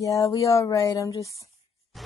Yeah, we all right. I'm just,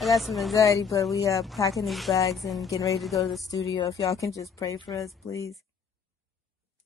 I got some anxiety, but we are packing these bags and getting ready to go to the studio. If y'all can just pray for us, please.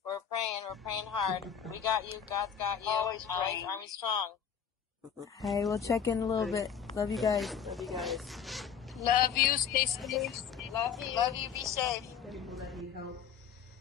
We're praying. We're praying hard. We got you. God's got you. Always praying. Army strong. Hey, we'll check in a little bit. Love you guys. Love you guys. Love you. Stay safe. Love you. Love you. Be safe. people that need help.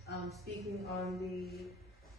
Um, speaking on the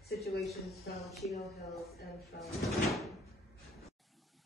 situations from Chino Hills and from.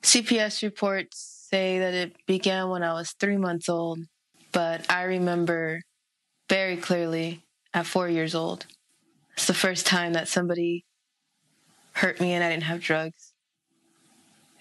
CPS reports say that it began when I was three months old, but I remember very clearly at four years old. It's the first time that somebody hurt me and I didn't have drugs.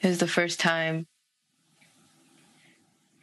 It was the first time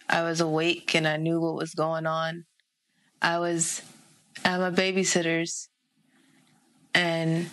I was awake and I knew what was going on. I was at my babysitter's, and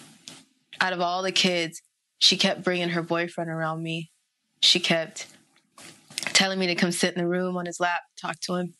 out of all the kids, she kept bringing her boyfriend around me. She kept telling me to come sit in the room on his lap, talk to him.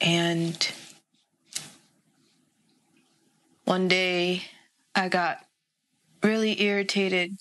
And one day I got really irritated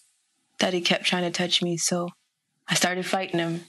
that he kept trying to touch me, so I started fighting him,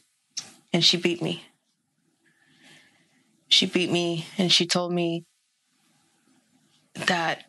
and she beat me. She beat me, and she told me that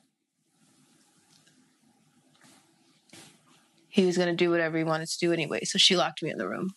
he was going to do whatever he wanted to do anyway. So she locked me in the room.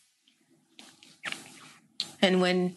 And when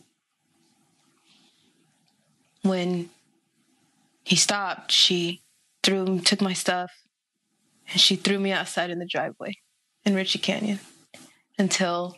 when he stopped, she threw took my stuff and she threw me outside in the driveway in Reche Canyon until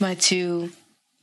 my two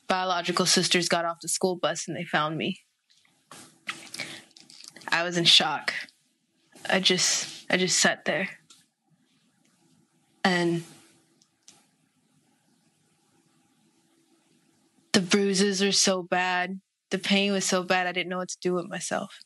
biological sisters got off the school bus and they found me. I was in shock. I just I just sat there. And the bruises are so bad. The pain was so bad I didn't know what to do with myself.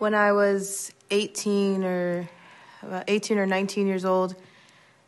When I was 18 or about 18 or 19 years old,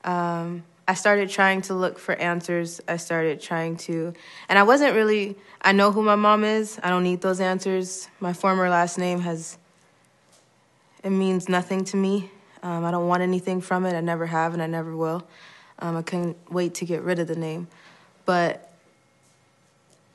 um, I started trying to look for answers. I started trying to, and I wasn't really, I know who my mom is. I don't need those answers. My former last name has, it means nothing to me. Um, I don't want anything from it. I never have, and I never will. Um, I couldn't wait to get rid of the name. But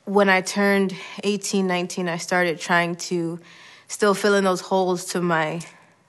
when I turned 18, 19, I started trying to still fill in those holes to my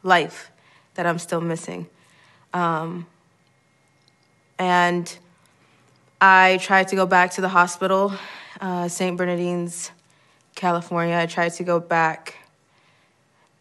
life that I'm still missing. Um, and I tried to go back to the hospital, uh, St. Bernardine's, California. I tried to go back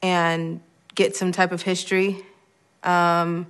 and get some type of history. Um,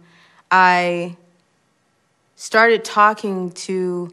I started talking to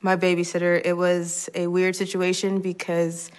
my babysitter. It was a weird situation because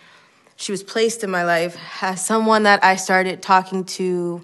she was placed in my life as someone that I started talking to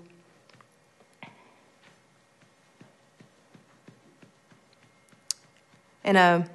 in a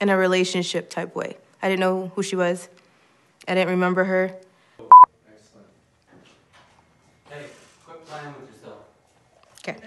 in a relationship type way. I didn't know who she was. I didn't remember her. Excellent. Hey, quit playing with yourself. Okay.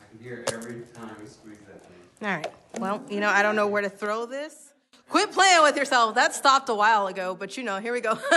I can hear every time you squeeze that thing. All right. Well, you know, I don't know where to throw this. Quit playing with yourself. That stopped a while ago, but you know, here we go.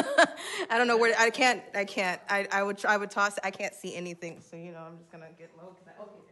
I don't know where I can't. I can't. I, I would. I would toss. I can't see anything. So you know, I'm just gonna get low. I, okay,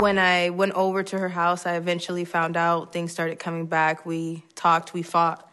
when I went over to her house, I eventually found out things started coming back. We talked, we fought,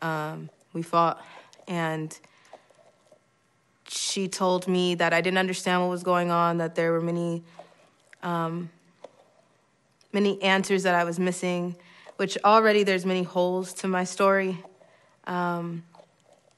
um, we fought, and she told me that I didn't understand what was going on, that there were many, um, many answers that I was missing, which already there's many holes to my story, um,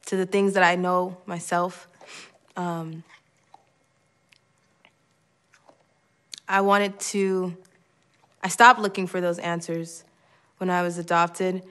to the things that I know myself. Um, I wanted to, I stopped looking for those answers when I was adopted,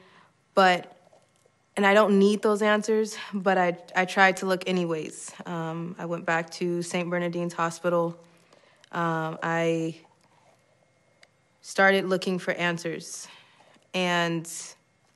but and I don't need those answers, but I, I tried to look anyways. Um, I went back to St. Bernardine's Hospital. Um, I started looking for answers, and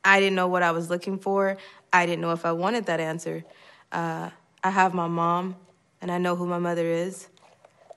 I didn't know what I was looking for. I didn't know if I wanted that answer. Uh, I have my mom, and I know who my mother is.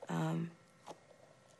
Um,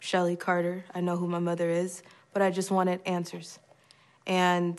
Shelly Carter, I know who my mother is, but I just wanted answers. And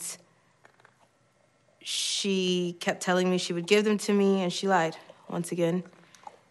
she kept telling me she would give them to me, and she lied once again.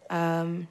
Um,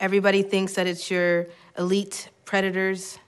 everybody thinks that it's your elite predators,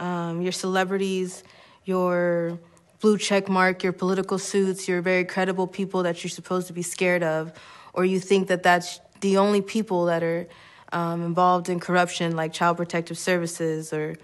um, your celebrities, your blue check mark, your political suits, your very credible people that you're supposed to be scared of, or you think that that's the only people that are um, involved in corruption, like child protective services or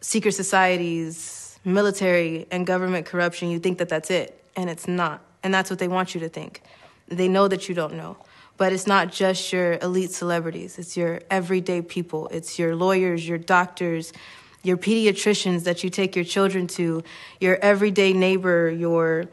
secret societies military and government corruption, you think that that's it, and it's not. And that's what they want you to think. They know that you don't know. But it's not just your elite celebrities, it's your everyday people, it's your lawyers, your doctors, your pediatricians that you take your children to, your everyday neighbor, your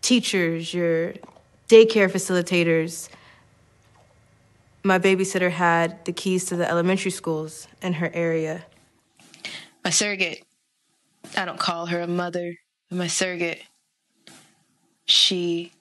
teachers, your daycare facilitators. My babysitter had the keys to the elementary schools in her area. My surrogate I don't call her a mother, my surrogate. She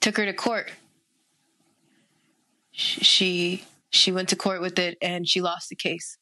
took her to court. She she went to court with it and she lost the case.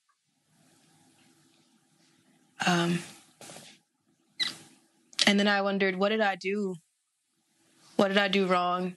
Um, and then I wondered, what did I do? What did I do wrong?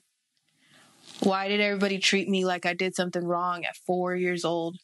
Why did everybody treat me like I did something wrong at four years old?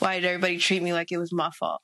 Why did everybody treat me like it was my fault?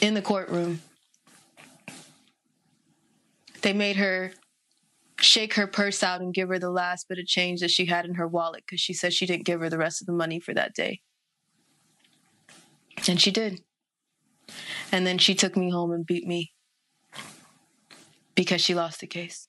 In the courtroom, they made her shake her purse out and give her the last bit of change that she had in her wallet because she said she didn't give her the rest of the money for that day. And she did. And then she took me home and beat me because she lost the case.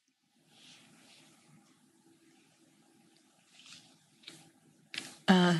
Uh,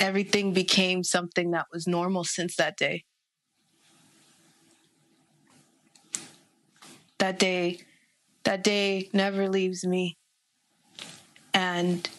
everything became something that was normal since that day. that day that day never leaves me and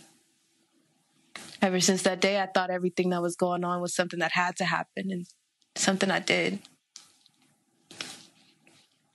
ever since that day i thought everything that was going on was something that had to happen and something i did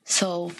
so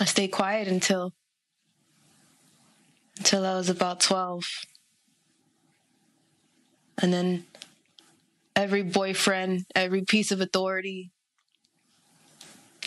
i stayed quiet until until i was about 12 and then every boyfriend every piece of authority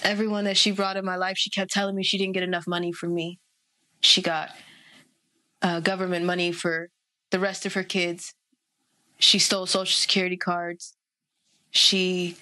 everyone that she brought in my life, she kept telling me she didn't get enough money from me. She got uh, government money for the rest of her kids. She stole social security cards. She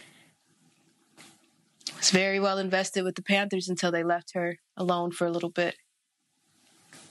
was very well invested with the Panthers until they left her alone for a little bit.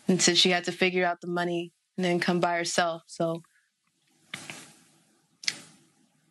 And so she had to figure out the money and then come by herself. So,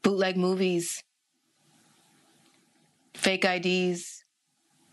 bootleg movies, fake IDs,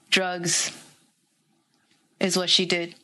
drugs is what she did.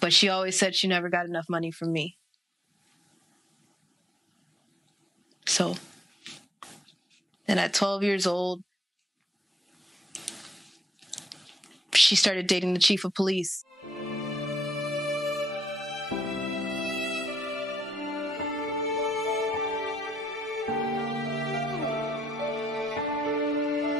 But she always said she never got enough money from me. So, and at 12 years old, she started dating the chief of police.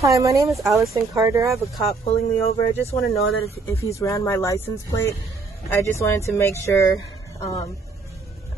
Hi, my name is Allison Carter. I have a cop pulling me over. I just want to know that if, if he's ran my license plate, I just wanted to make sure. Um,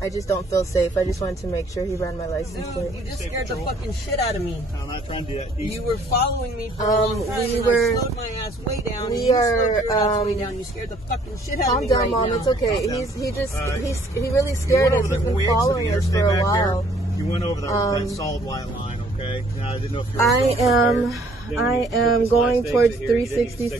I just don't feel safe. I just wanted to make sure he ran my license Dude, plate. you just scared the fucking shit out of me. I'm not trying to do that. These- You were following me for a Um, long time, we and were- I slowed my ass way down. we and you are, slowed your ass way um, down. You scared the fucking shit out of me. Calm down, right mom. now. It's okay. Calm He's he just Uh, he's he really scared us. over He's the been when we exited following us for a while. There, you went over the, Um, that solid white line, okay? Now I didn't know if you were I am prepared. Then when I am going towards exit here, you didn't even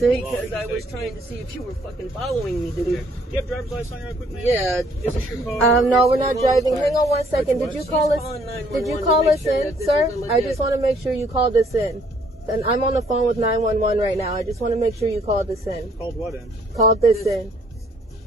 366. Because I was trying to see if you were fucking following me, dude. Do you have driver's license on you, real quick, man? Yeah. Is this your car? Um, no, we're not driving. Hang on one second. Did you call us? Did you call us in, sir? is a I legit- just want to make sure you called us in. And I'm on the phone with 911 right now. I just want to make sure you called this in. Called what in? Called this in.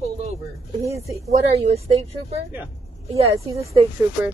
Pulled over. He's what are you, a state trooper? Yeah. Yes, he's a state trooper.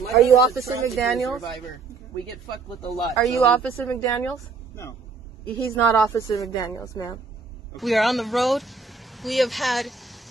My Are you Officer traffic McDaniels? Survivor. We get fucked with a lot. Are you Officer McDaniels? No. He's not Officer McDaniels, ma'am. We are on the road. We have had.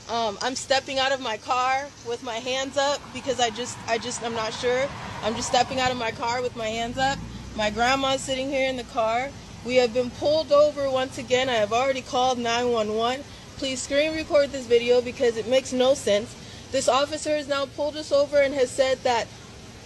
Um, I'm stepping out of my car with my hands up because I just, I just, I'm not sure. I'm just stepping out of my car with my hands up. My grandma's sitting here in the car. We have been pulled over once again. I have already called 911. Please screen record this video because it makes no sense. This officer has now pulled us over and has said that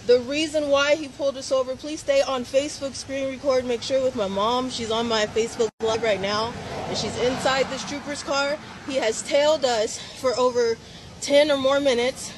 the reason why he pulled us over, please stay on Facebook, screen record, make sure with my mom. She's on my Facebook Live right now, and she's inside this trooper's car. He has tailed us for over 10 or more minutes.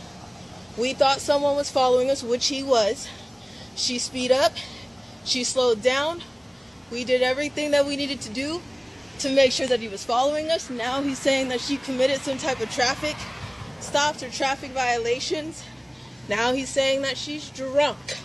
We thought someone was following us, which he was. She speed up, she slowed down. We did everything that we needed to do to make sure that he was following us. Now he's saying that she committed some type of traffic stops or traffic violations. Now he's saying that she's drunk.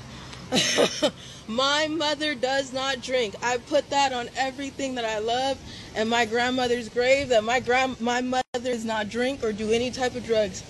my mother does not drink. I put that on everything that I love and my grandmother's grave that my grand my mother does not drink or do any type of drugs.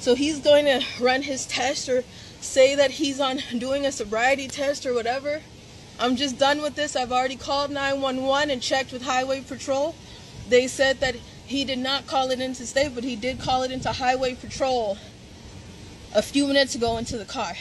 So he's going to run his test or say that he's on doing a sobriety test or whatever. I'm just done with this. I've already called 911 and checked with Highway Patrol. They said that he did not call it into state, but he did call it into Highway Patrol a few minutes ago into the car.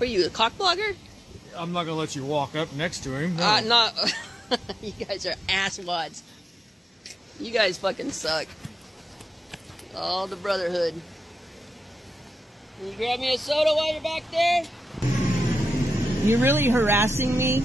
Are you a cock blogger? I'm not gonna let you walk up next to him. No. Uh, not. you guys are asswads. You guys fucking suck. All the brotherhood. Can you grab me a soda while you're back there? You're really harassing me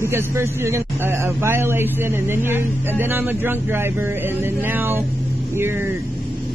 because first you're gonna a, a violation, and then you're, and then I'm a drunk driver, and then now you're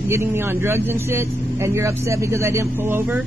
getting me on drugs and shit, and you're upset because I didn't pull over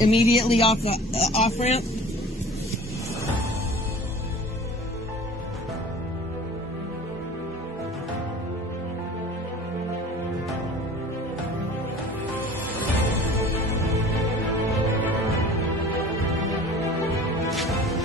immediately off the uh, off ramp.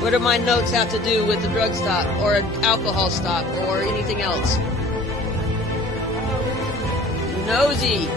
What do my notes have to do with the drug stop or an alcohol stop or anything else? Nosy.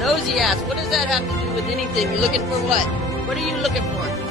Nosy ass. What does that have to do with anything? You're looking for what? What are you looking for?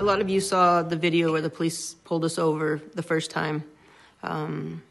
A lot of you saw the video where the police pulled us over the first time. Um,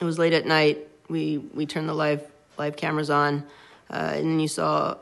it was late at night. We we turned the live live cameras on, uh, and then you saw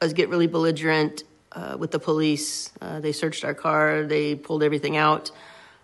us get really belligerent uh, with the police. Uh, they searched our car. They pulled everything out.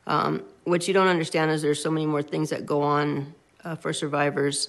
Um, what you don't understand is there's so many more things that go on uh, for survivors.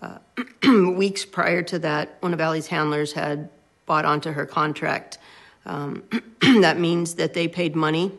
Uh, weeks prior to that, one of Ally's handlers had bought onto her contract. Um, that means that they paid money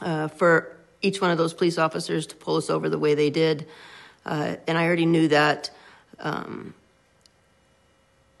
uh, for each one of those police officers to pull us over the way they did. Uh, and I already knew that um,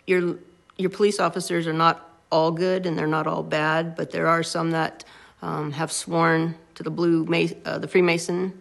your your police officers are not all good and they're not all bad, but there are some that um, have sworn to the blue Ma- uh, the Freemason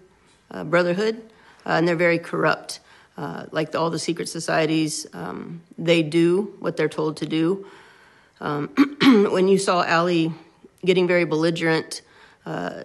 uh, Brotherhood, uh, and they're very corrupt. Uh, like the, all the secret societies, um, they do what they're told to do. Um, when you saw Ally getting very belligerent uh,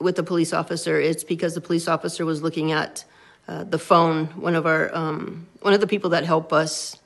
with the police officer, it's because the police officer was looking at the phone. One of our um, one of the people that help us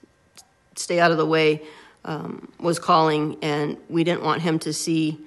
stay out of the way um, was calling, and we didn't want him to see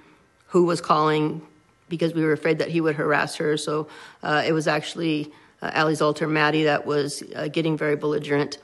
who was calling because we were afraid that he would harass her. So uh, it was actually uh, Ally's alter, Maddie, that was uh, getting very belligerent.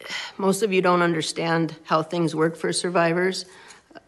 Most of you don't understand how things work for survivors.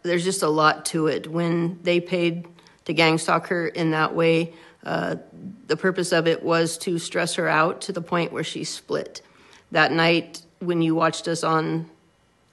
There's just a lot to it. When they paid to gang stalk her in that way, uh, the purpose of it was to stress her out to the point where she split. That night, when you watched us on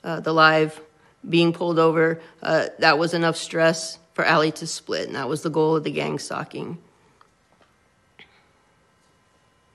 uh, the live being pulled over, uh, that was enough stress for Ally to split, and that was the goal of the gang stalking.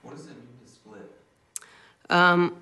What does it mean to split? Um,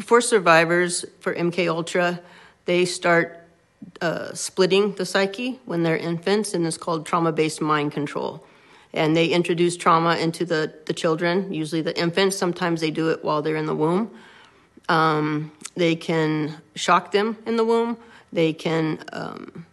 for survivors for MK Ultra, they start uh, splitting the psyche when they're infants, and it's called trauma-based mind control. and they introduce trauma into the, the children, usually the infants. Sometimes they do it while they're in the womb. Um, they can shock them in the womb. They can, um,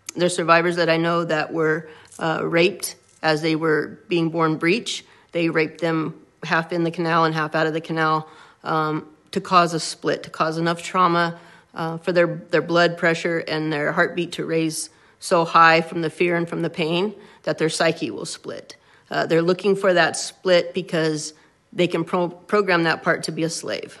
there's survivors that I know that were uh, raped as they were being born breech. They raped them half in the canal and half out of the canal um, to cause a split, to cause enough trauma uh, for their, their blood pressure and their heartbeat to raise so high from the fear and from the pain that their psyche will split. Uh, they're looking for that split because they can pro- program that part to be a slave.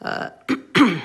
Uh,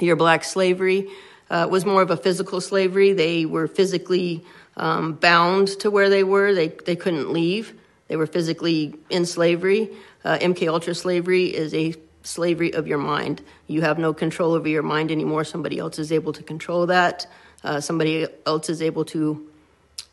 your black slavery uh, was more of a physical slavery. They were physically um, bound to where they were. They they couldn't leave. They were physically in slavery. Uh, MK Ultra slavery is a slavery of your mind. You have no control over your mind anymore. Somebody else is able to control that. Uh, somebody else is able to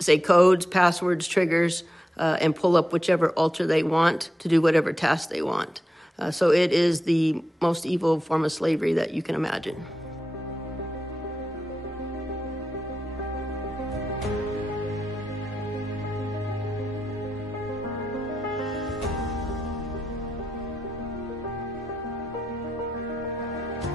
say codes, passwords, triggers, uh, and pull up whichever alter they want to do whatever task they want. Uh, so it is the most evil form of slavery that you can imagine.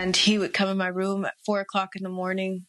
and he would come in my room at four o'clock in the morning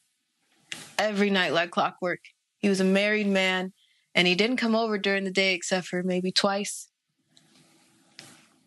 every night like clockwork. He was a married man and he didn't come over during the day except for maybe twice.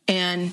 And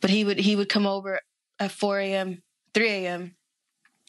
but he would he would come over at 4 a.m., 3 a.m.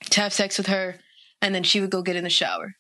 to have sex with her, and then she would go get in the shower.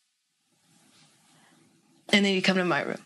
And then he'd come to my room.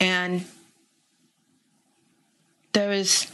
And there was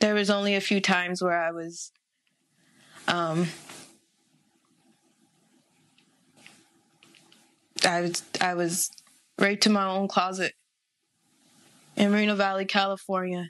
there was only a few times where I was um I was I was raped in my own closet in Moreno Valley, California,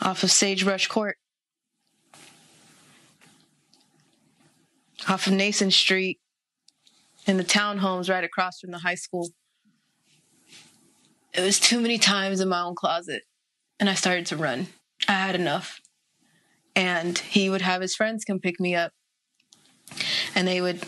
off of Sagebrush Court, off of Nason Street, in the townhomes right across from the high school. It was too many times in my own closet, and I started to run. I had enough. And he would have his friends come pick me up, and they would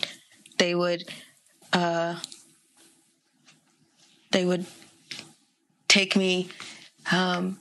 they would uh, they would take me um,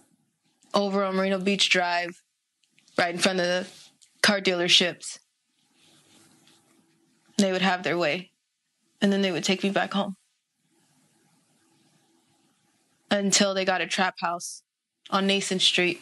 over on Moreno Beach Drive, right in front of the car dealerships. They would have their way, and then they would take me back home until they got a trap house on Nason Street.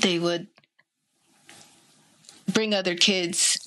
They would bring other kids.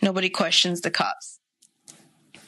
Nobody questions the cops.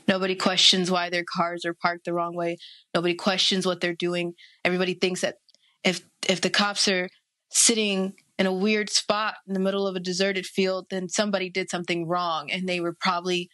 Nobody questions why their cars are parked the wrong way. Nobody questions what they're doing. Everybody thinks that if if the cops are sitting in a weird spot in the middle of a deserted field, then somebody did something wrong and they were probably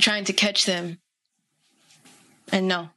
trying to catch them. And no.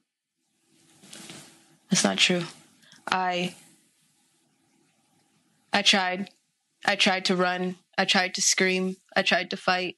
That's not true. I I tried. I tried to run. I tried to scream. I tried to fight.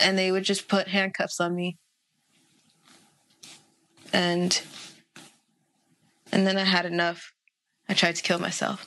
And they would just put handcuffs on me. And and then I had enough. I tried to kill myself.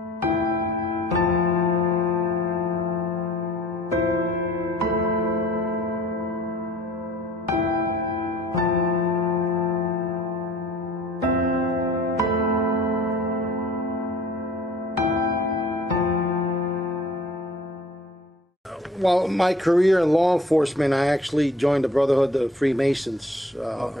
My career in law enforcement, I actually joined the Brotherhood of Freemasons. Uh, Okay.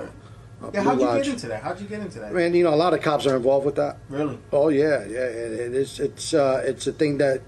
uh, Yeah, how'd you Lodge. get into that? How'd you get into that? And you know, a lot of cops are involved with that. Really? Oh yeah, yeah. It, it is. It's uh, it's a thing that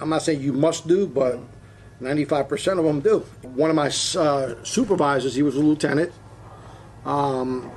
I'm not saying you must do, but 95 percent of them do. One of my uh, supervisors, he was a lieutenant. Um,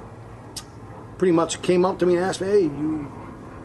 pretty much came up to me and asked me, "Hey, you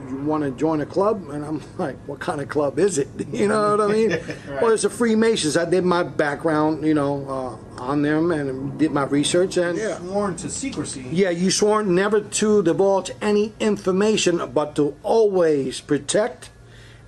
you want to join a club?" And I'm like, "What kind of club is it?" You know what I mean? Well, it's a Freemasons. I did my background, you know, uh, on them and did my research and Yeah. Sworn to secrecy. yeah, you sworn never to divulge any information, but to always protect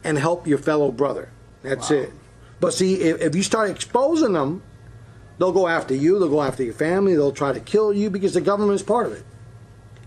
and help your fellow brother. That's it. But see, if, if you start exposing them, they'll go after you. They'll go after your family. They'll try to kill you because the government is part of it.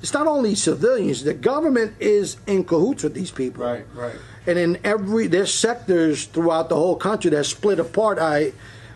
It's not only civilians. The government is in cahoots with these people. Right, right. And in every there's sectors throughout the whole country that split apart. I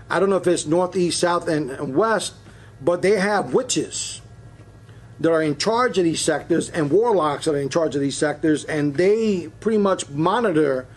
I don't know if it's northeast, south, and, and west, but they have witches that are in charge of these sectors and warlocks that are in charge of these sectors, and they pretty much monitor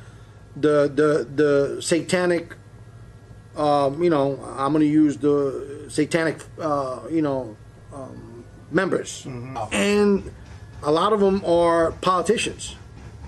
the the the satanic. Um, you know, I'm going to use the satanic. Uh, you know, um, members, and a lot of them are politicians,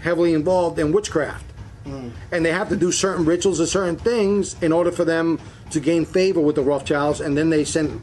heavily involved in witchcraft, and they have to do certain rituals and certain things in order for them to gain favor with the Rothschilds, and then they send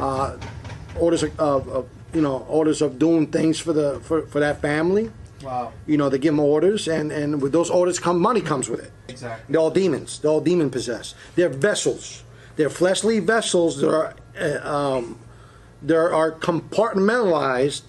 uh, orders of, of, of you know orders of doing things for the for, for that family. Wow. You know, they give them orders, and, and with those orders come money comes with it. Exactly. They're all demons. They're all demon possessed. They're vessels. They're fleshly vessels that are uh, um, they are compartmentalized.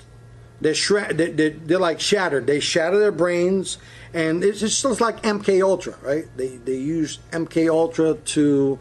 They're, shred, they're, they're, they're like shattered. They shatter their brains, and it's just it's like MK Ultra, right? They they use MK Ultra to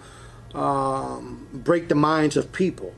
um, break the minds of people,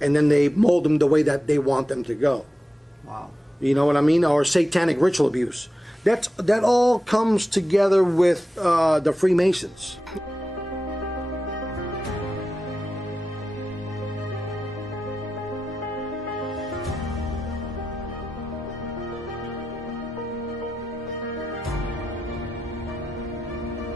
and then they mold them the way that they want them to go. Wow. You know what I mean? Or satanic ritual abuse. That's that all comes together with uh, the Freemasons.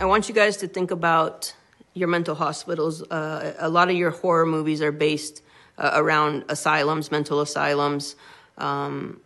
I want you guys to think about your mental hospitals. Uh, a lot of your horror movies are based uh, around asylums, mental asylums. Um,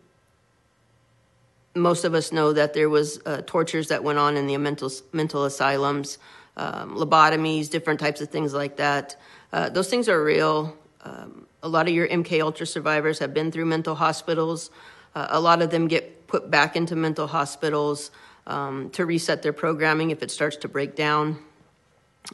most of us know that there was uh, tortures that went on in the mental mental asylums, um, lobotomies, different types of things like that. Uh, those things are real. Um, a lot of your MK Ultra survivors have been through mental hospitals. Uh, a lot of them get put back into mental hospitals um, to reset their programming if it starts to break down.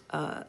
Uh,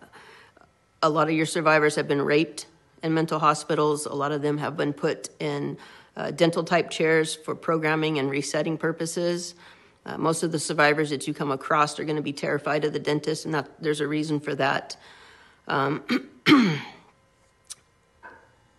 a lot of your survivors have been raped in mental hospitals. A lot of them have been put in uh, dental type chairs for programming and resetting purposes. Uh, most of the survivors that you come across are going to be terrified of the dentist, and that there's a reason for that. Um,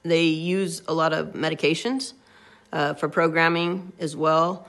they use a lot of medications uh, for programming as well.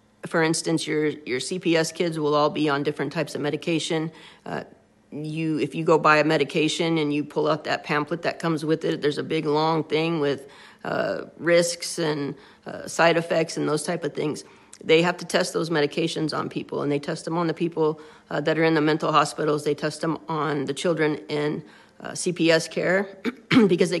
For instance, your your CPS kids will all be on different types of medication. Uh, you, if you go buy a medication and you pull out that pamphlet that comes with it, there's a big long thing with uh, risks and uh, side effects and those type of things. They have to test those medications on people, and they test them on the people uh, that are in the mental hospitals. They test them on the children in uh, CPS care because they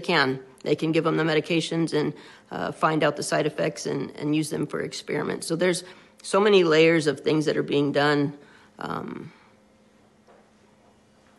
can. They can give them the medications and uh, find out the side effects and, and use them for experiments. So there's so many layers of things that are being done. Um,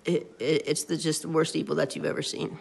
it, it, it's the just the worst evil that you've ever seen.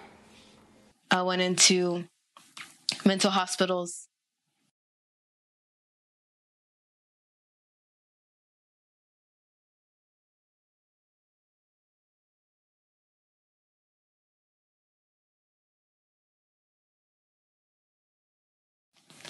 I went into mental hospitals.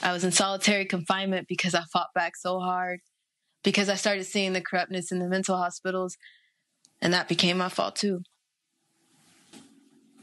I was in solitary confinement because I fought back so hard, because I started seeing the corruptness in the mental hospitals, and that became my fault too.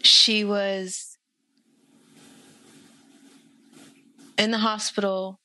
She was in the hospital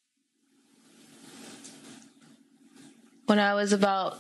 when I was about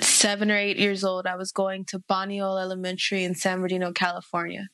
seven or eight years old. I was going to Bonnie Oehl Elementary in San Bernardino, California.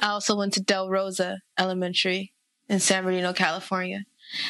I also went to Del Rosa Elementary in San Bernardino, California.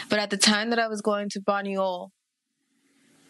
But at the time that I was going to Bonnie Oehl,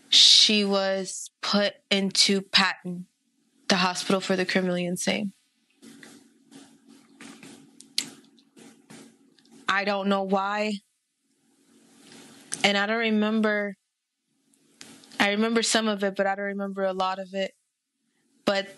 she was put into Patton, the hospital for the criminally insane. I don't know why. And I don't remember. I remember some of it, but I don't remember a lot of it. But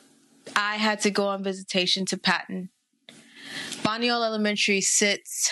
I had to go on visitation to Patton. Bonnie Oehl Elementary sits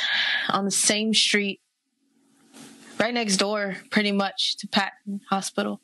on the same street, right next door, pretty much, to Patton Hospital.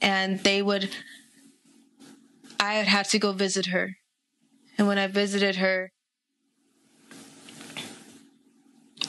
And they would, I would have to go visit her. And when I visited her,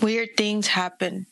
weird things happen.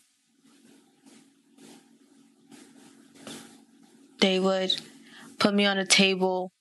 They would put me on a table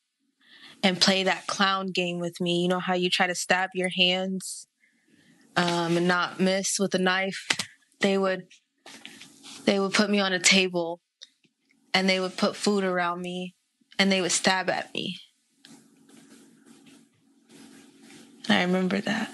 and play that clown game with me. You know how you try to stab your hands um, and not miss with a knife? They would they would put me on a table and they would put food around me and they would stab at me. I remember that.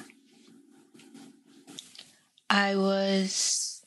I was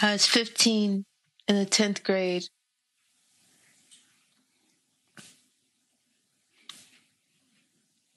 I was 15 in the 10th grade.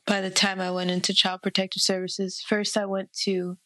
By the time I went into Child Protective Services, first I went to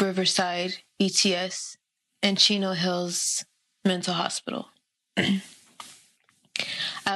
Riverside ETS and Chino Hills Mental Hospital. I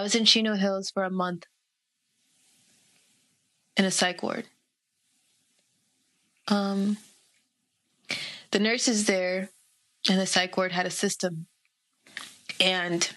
was in Chino Hills for a month in a psych ward. Um, the nurses there and the psych ward had a system, and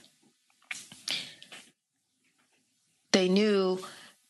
they knew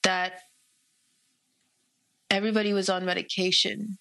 that everybody was on medication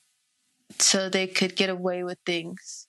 so they could get away with things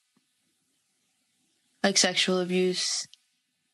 like sexual abuse,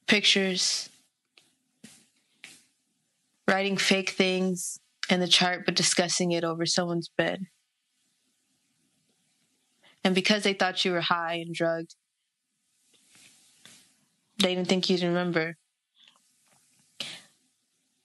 pictures, writing fake things in the chart but discussing it over someone's bed. And because they thought you were high and drugged, they didn't think you'd remember.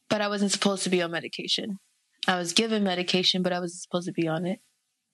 But I wasn't supposed to be on medication. I was given medication, but I wasn't supposed to be on it.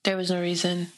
There was no reason.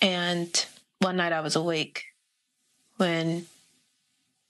And one night I was awake when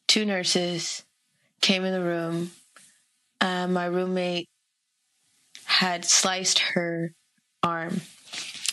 two nurses came in the room. Uh, my roommate had sliced her arm.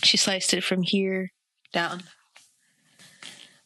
She sliced it from here down.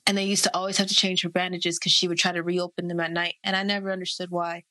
And they used to always have to change her bandages because she would try to reopen them at night. And I never understood why.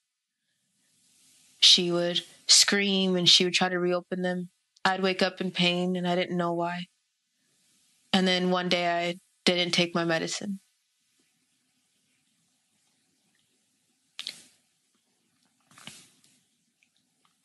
She would scream and she would try to reopen them. I'd wake up in pain and I didn't know why. And then one day I didn't take my medicine.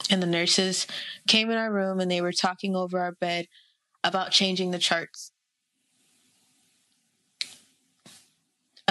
And the nurses came in our room and they were talking over our bed about changing the charts.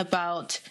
About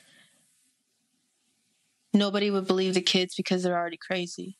nobody would believe the kids because they're already crazy.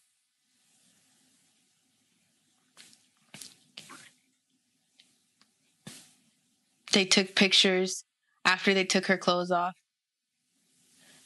They took pictures after they took her clothes off.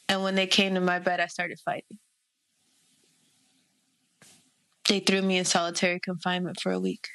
And when they came to my bed, I started fighting. They threw me in solitary confinement for a week.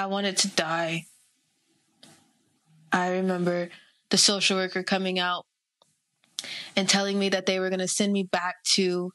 I wanted to die. I remember the social worker coming out and telling me that they were going to send me back to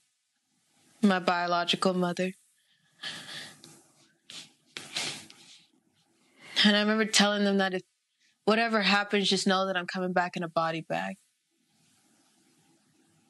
my biological mother. And I remember telling them that if whatever happens, just know that I'm coming back in a body bag.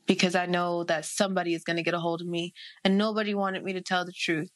Because I know that somebody is going to get a hold of me, and nobody wanted me to tell the truth.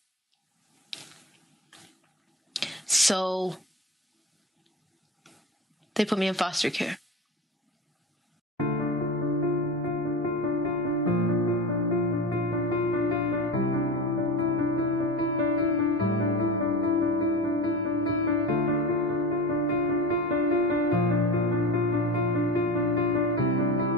So they put me in foster care.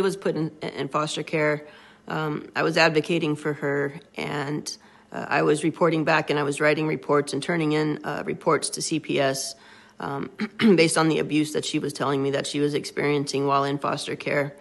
Was put in, in foster care, um, I was advocating for her and uh, I was reporting back and I was writing reports and turning in uh, reports to CPS um, based on the abuse that she was telling me that she was experiencing while in foster care.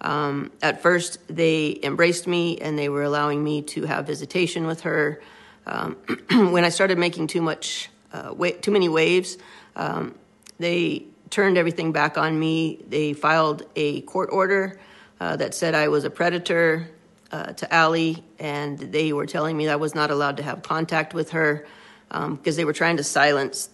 Um, at first, they embraced me and they were allowing me to have visitation with her. Um, when I started making too much, uh, wa- too many waves, um, they turned everything back on me. They filed a court order uh, that said I was a predator uh, to Ally, and they were telling me I was not allowed to have contact with her because um, they were trying to silence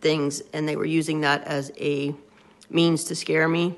things, and they were using that as a means to scare me.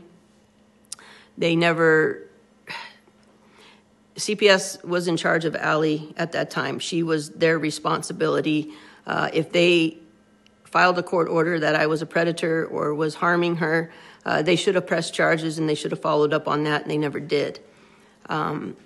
They never. CPS was in charge of Ally at that time. She was their responsibility. Uh, if they filed a court order that I was a predator or was harming her, uh, they should have pressed charges and they should have followed up on that, and they never did. Um,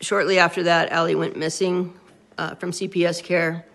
shortly after that, Ally went missing uh, from CPS care.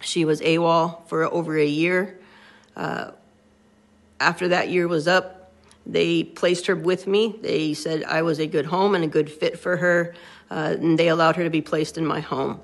She was AWOL for over a year. Uh, after that year was up, they placed her with me. They said I was a good home and a good fit for her, uh, and they allowed her to be placed in my home.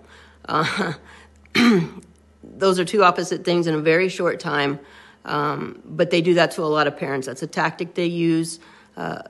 Those are two opposite things in a very short time, um, but they do that to a lot of parents. That's a tactic they use uh,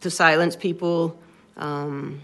to silence people, um,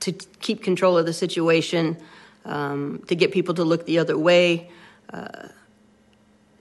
to keep control of the situation um, to get people to look the other way. Uh,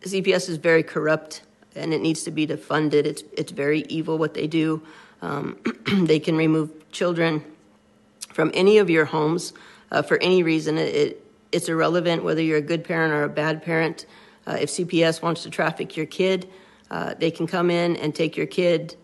CPS is very corrupt and it needs to be defunded. It's, it's very evil what they do. Um, they can remove children from any of your homes uh, for any reason. It, it's irrelevant whether you're a good parent or a bad parent. Uh, if CPS wants to traffic your kid, uh, they can come in and take your kid,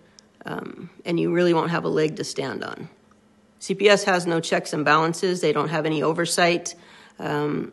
um, and you really won't have a leg to stand on. CPS has no checks and balances, they don't have any oversight. Um,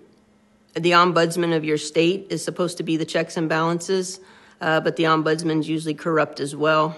the ombudsman of your state is supposed to be the checks and balances, uh, but the ombudsman's usually corrupt as well.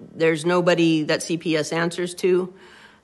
There's nobody that CPS answers to.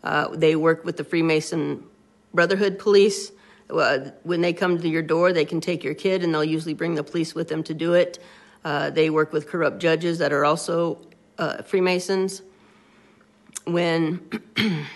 Uh, they work with the Freemason Brotherhood police. Uh, when they come to your door, they can take your kid, and they'll usually bring the police with them to do it. Uh, they work with corrupt judges that are also uh, Freemasons when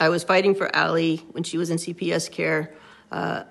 I was fighting for Ally when she was in CPS care, uh,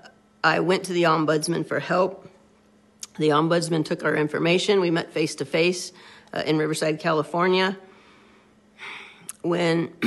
I went to the ombudsman for help. The ombudsman took our information. We met face to face in Riverside, California. When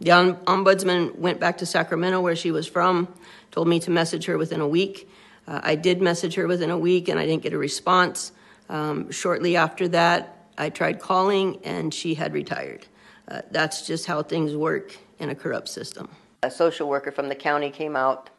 the ombudsman went back to Sacramento, where she was from, told me to message her within a week. Uh, I did message her within a week, and I didn't get a response. Um, shortly after that, I tried calling, and she had retired. Uh, that's just how things work in a corrupt system. A social worker from the county came out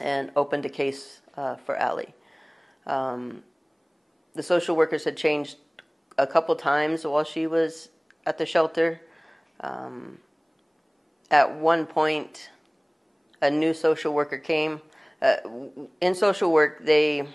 and opened a case uh, for Ally. Um, the social workers had changed a couple times while she was at the shelter. Um, at one point, a new social worker came. Uh, in social work, they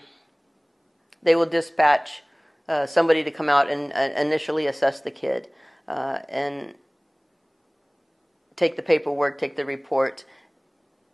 they will dispatch uh, somebody to come out and uh, initially assess the kid uh, and take the paperwork, take the report.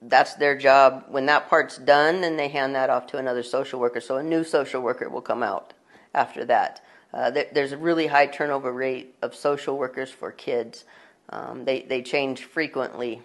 That's their job. When that part's done, then they hand that off to another social worker. So a new social worker will come out after that. Uh, there, there's a really high turnover rate of social workers for kids. Um, they, they change frequently.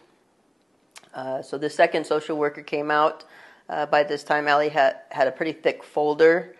Uh, so the second social worker came out. Uh, by this time, Ally had, had a pretty thick folder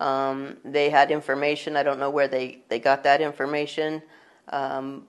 um, they had information. I don't know where they, they got that information. Um,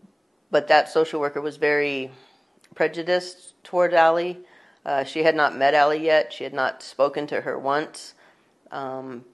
but that social worker was very prejudiced toward Ally. Uh, she had not met Ally yet. She had not spoken to her once. Um,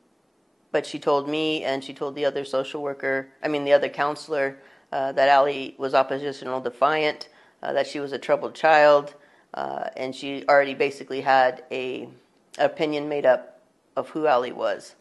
but she told me and she told the other social worker, I mean, the other counselor, uh, that Ally was oppositional defiant, uh, that she was a troubled child, uh, and she already basically had a opinion made up of who Ally was.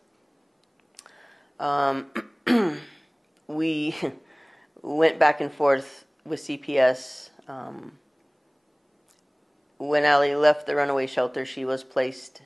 Um, we went back and forth with CPS. Um, when Ally left the runaway shelter, she was placed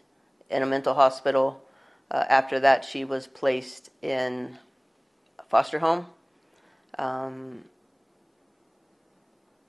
in a mental hospital. Uh, after that, she was placed in a foster home. Um,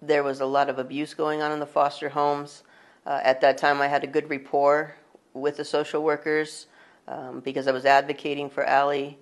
there was a lot of abuse going on in the foster homes. Uh, at that time, I had a good rapport with the social workers um, because I was advocating for Ally.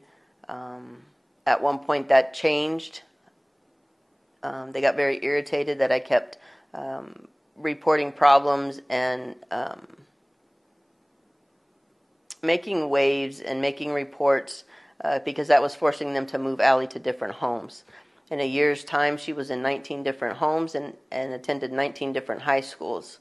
Um, at one point, that changed. Um, they got very irritated that I kept um, reporting problems and um, making waves and making reports uh, because that was forcing them to move Ally to different homes. In a year's time, she was in 19 different homes and, and attended 19 different high schools.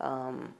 Um,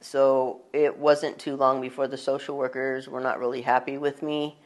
so it wasn't too long before the social workers were not really happy with me,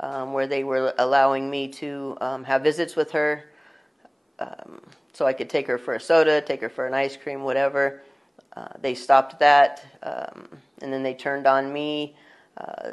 um, where they were allowing me to um, have visits with her. Um, so I could take her for a soda, take her for an ice cream, whatever. Uh, they stopped that, um, and then they turned on me. Uh,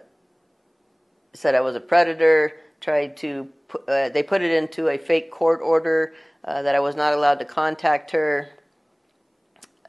said I was a predator. Tried to uh, they put it into a fake court order uh, that I was not allowed to contact her.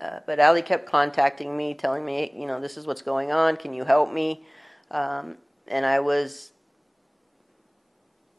Uh, but Ally kept contacting me, telling me, you know, this is what's going on. Can you help me? Um, and I was,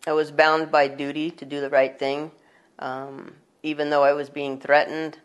I was bound by duty to do the right thing, um, even though I was being threatened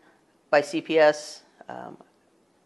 by CPS. Um,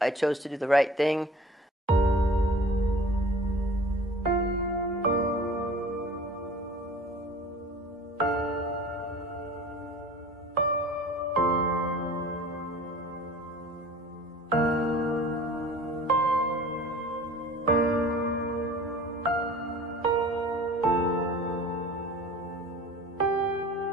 I chose to do the right thing.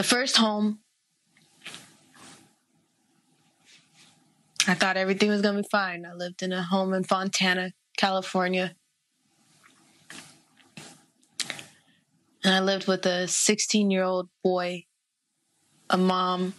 The first home, I thought everything was going to be fine. I lived in a home in Fontana, California. And I lived with a 16 year old boy, a mom,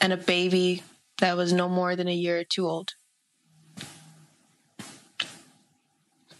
and a baby that was no more than a year or two old.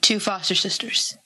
Two foster sisters.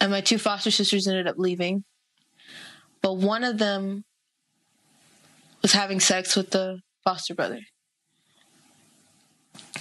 And my two foster sisters ended up leaving. But one of them was having sex with the foster brother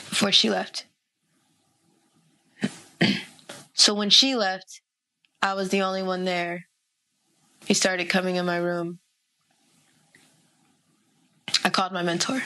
before she left. so when she left, I was the only one there. He started coming in my room. I called my mentor.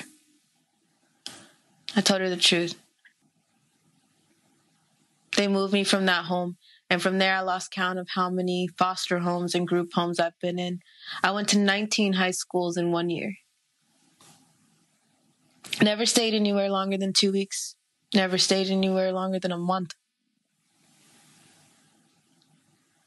I told her the truth. They moved me from that home and from there, I lost count of how many foster homes and group homes I've been in. I went to 19 high schools in one year. Never stayed anywhere longer than two weeks. Never stayed anywhere longer than a month.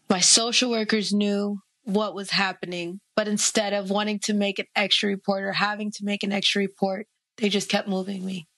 My social workers knew what was happening, but instead of wanting to make an extra report or having to make an extra report, they just kept moving me.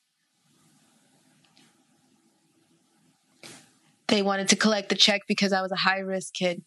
They wanted to collect the check because I was a high risk kid.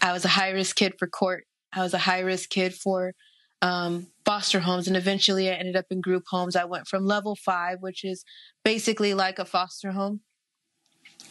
I was a high risk kid for court. I was a high risk kid for um, foster homes. And eventually I ended up in group homes. I went from level five, which is basically like a foster home,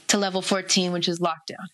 to level 14, which is lockdown.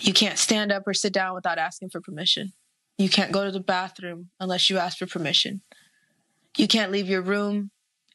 You can't stand up or sit down without asking for permission. You can't go to the bathroom unless you ask for permission. You can't leave your room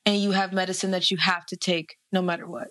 and you have medicine that you have to take no matter what.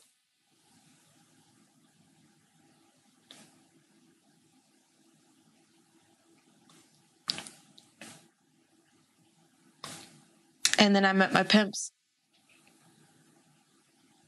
And then I met my pimps.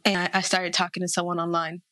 And I, started talking to someone online.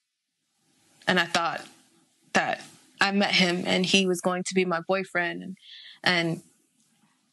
And I thought that I met him and he was going to be my boyfriend and, and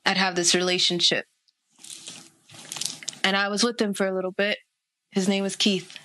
I'd have this relationship. And I was with him for a little bit. His name was Keith.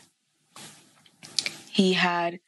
He had,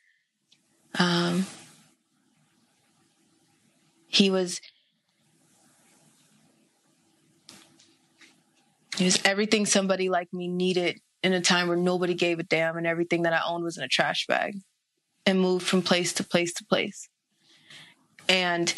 um, he was, he was everything somebody like me needed in a time where nobody gave a damn and everything that I owned was in a trash bag and moved from place to place to place. And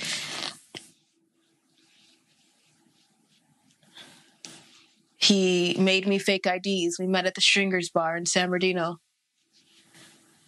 he made me fake IDs. We met at the Stringers Bar in San Bernardino,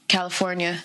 California.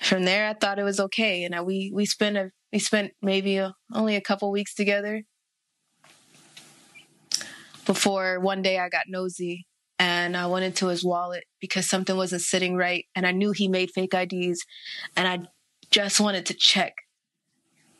From there, I thought it was okay, and I, we we spent a we spent maybe a, only a couple weeks together before one day I got nosy and I went into his wallet because something wasn't sitting right, and I knew he made fake IDs, and I just wanted to check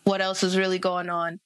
what else was really going on,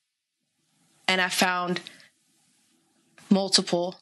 and I found multiple,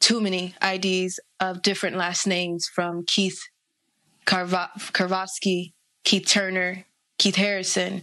too many IDs of different last names from Keith Karva- Keith Turner, Keith Harrison.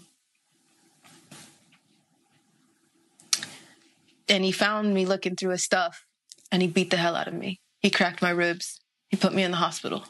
And he found me looking through his stuff and he beat the hell out of me. He cracked my ribs. He put me in the hospital.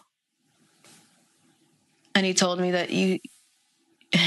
And he told me that you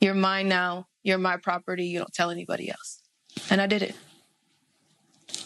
you're mine now. You're my property. You don't tell anybody else. And I did it.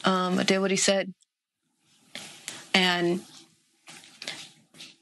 Um, I did what he said. And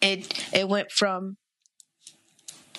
it it went from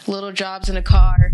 little jobs in a car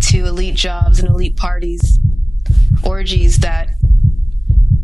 to elite jobs and elite parties, orgies that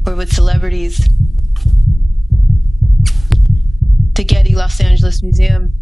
were with celebrities, the Getty Los Angeles Museum,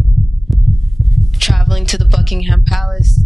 traveling to the Buckingham Palace,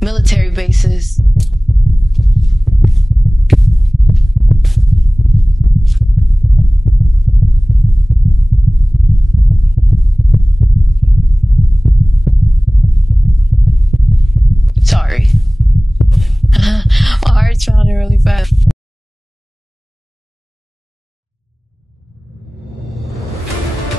military bases,